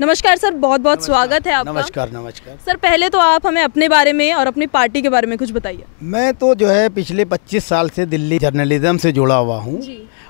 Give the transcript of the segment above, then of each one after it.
नमस्कार सर बहुत बहुत स्वागत है आपका। नमस्कार नमस्कार। सर पहले तो आप हमें अपने बारे में और अपनी पार्टी के बारे में कुछ बताइए। मैं तो जो है पिछले 25 साल से दिल्ली जर्नलिज्म से जुड़ा हुआ हूँ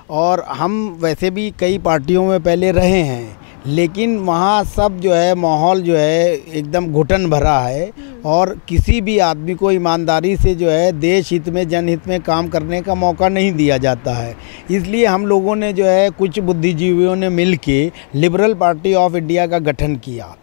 और हम वैसे भी कई पार्टियों में पहले रहे हैं। लेकिन वहाँ सब जो है माहौल जो है एकदम घुटन भरा है। और किसी भी आदमी को ईमानदारी से जो है देश हित में जनहित में काम करने का मौका नहीं दिया जाता है। इसलिए हम लोगों ने जो है कुछ बुद्धिजीवियों ने मिल के लिबरल पार्टी ऑफ़ इंडिया का गठन किया।